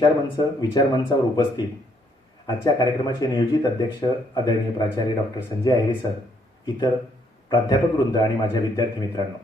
विचारमंच विचारमंचावर उपस्थित. आजच्या कार्यक्रमाचे नियोजित अध्यक्ष आदरणीय प्राचार्य डॉक्टर संजय आहेरे सर इतर प्राध्यापक वृंद आणि माझ्या विद्यार्थी मित्रांनो.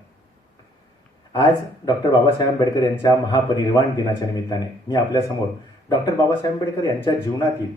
आज डॉक्टर बाबासाहेब आंबेडकर यांच्या महापरिनिर्वाण दिनाच्या निमित्ताने मी आपल्यासमोर डॉक्टर बाबासाहेब आंबेडकर यांच्या जीवनातील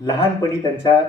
लहानपणी त्यांच्या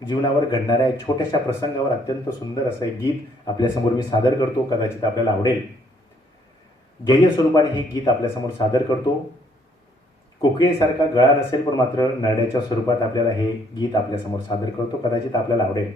जीवनावर घडणाऱ्या एक छोट्याशा प्रसंगावर अत्यंत सुंदर असं एक गीत आपल्यासमोर मी सादर करतो कदाचित आपल्याला आवडेल. गेय स्वरूपाने हे गीत आपल्यासमोर सादर करतो. कोकिळेसारखा गळा नसेल पण मात्र नरड्याच्या स्वरूपात आपल्याला हे गीत आपल्यासमोर सादर करतो कदाचित आपल्याला आवडेल.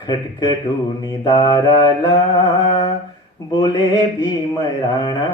खटखटून दाराला बोले भीम राणा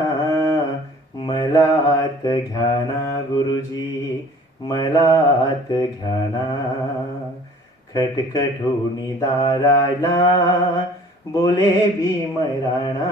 मला आत घ्याना गुरुजी मला आत घ्याना खटखटून दाराला बोले भीम राणा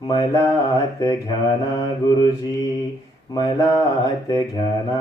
मला आत घ्याना गुरुजी मलात घ्याना.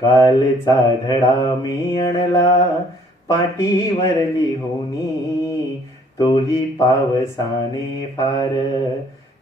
कालचा धडा मी आणला पाठीवर लिहुनी. तोही पावसाने फार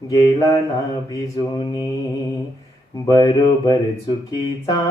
गेला ना भिजूनी. बरोबर चुकीचा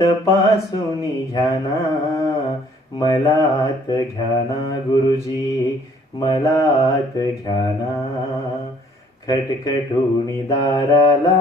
तपासून घ्याना. मलात घ्याना गुरुजी मलात घ्याना. खटखटून दाराला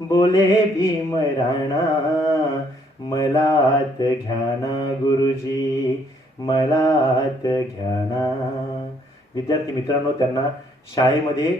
बोले भीम राणा मलात घ्याना गुरुजी मलात घ्याना विद्यार्थी मित्रांनो त्यांना शाळेमध्ये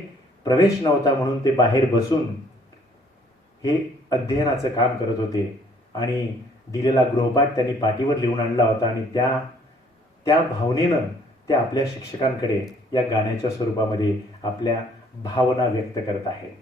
प्रवेश नव्हता म्हणून ते बाहेर बसून हे अध्ययनाचं काम करत होते आणि दिलेला गृहपाठ त्यांनी पाठीवर लिहून आणला होता आणि त्या त्या भावनेनं ते आपल्या शिक्षकांकडे या गाण्याच्या स्वरूपामध्ये आपल्या भावना व्यक्त करत आहेत.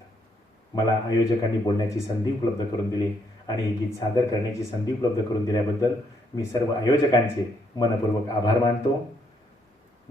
मला आयोजकांनी बोलण्याची संधी उपलब्ध करून दिली आणि हे गीत सादर करण्याची संधी उपलब्ध करून दिल्याबद्दल मी सर्व आयोजकांचे मनपूर्वक आभार मानतो.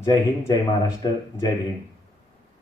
जय हिंद जय महाराष्ट्र जय भीम.